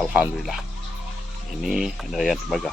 Alhamdulillah. Ini durian tembaga.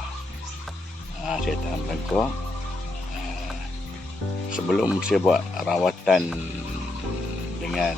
Ha, saya tanam lengkok. Ha, sebelum saya buat rawatan dengan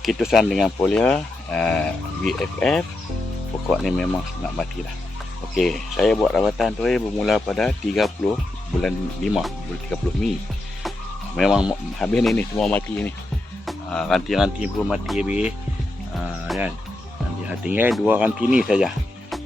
kitusan dengan folia uh, BFF pokok ni memang nak mati dah. Okey, saya buat rawatan tu eh, bermula pada 30 bulan 5, bulan 30 Mei. Memang habis ni ni semua mati ni. Uh, ranting-ranting pun mati habis. Uh, kan? Nanti tinggal dua ranting ni saja.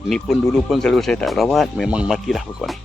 Ni pun dulu pun kalau saya tak rawat memang mati dah pokok ni.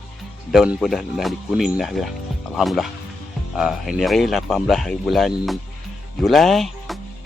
Daun pun dah dah dikuning dah dah. Alhamdulillah. Uh, ini hari 18 hari bulan Julai.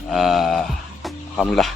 Uh, Alhamdulillah.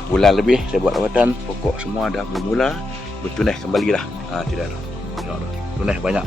Sebulan lebih saya buat rawatan, pokok semua dah bermula bertunai kembali dah. Ha, tidak ada. Tu. Tunai banyak.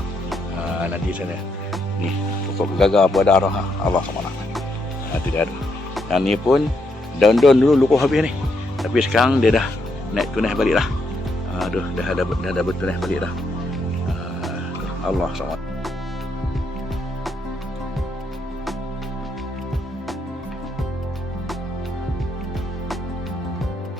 Ha, nanti sana. Ni, pokok gagal buat. Ha, Allah sama ha, tidak ada. Dan ni pun daun-daun dulu lukuh habis ni. Tapi sekarang dia dah naik tunai balik dah. Ha, aduh, dah ada dah, dah bertunai balik dah. Ha, Allah sama.